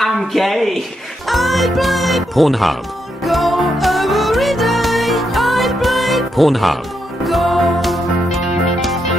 I'm gay. I play Pornhub. go every day. I play Pornhub. go.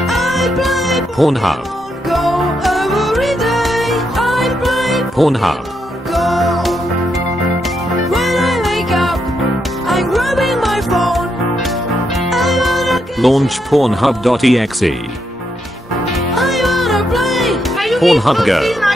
I play Pornhub. go every day. I play Pornhub. go. When I wake up, I'm grabbing my phone. I wanna Launch Pornhub.exe. I wanna play Pornhub Go.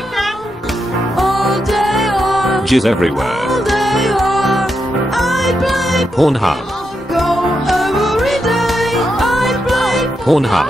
All day long. Jizz everywhere. All day long. I play Pornhub. go every day. I play Pornhub.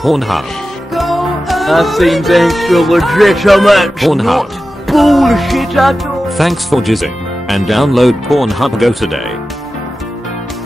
Pornhub. That seems extra legitimate. Pornhub. Not bullshit at all. Thanks for jizzing. And download Pornhub Go today.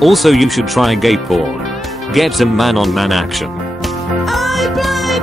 Also you should try gay porn. Get some man on man action.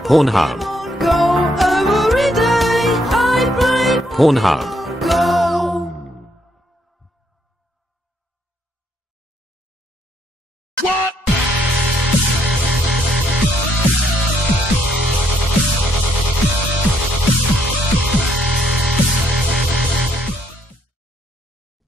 Pornhub. Pornhub.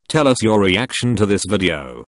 Tell us your reaction to this video.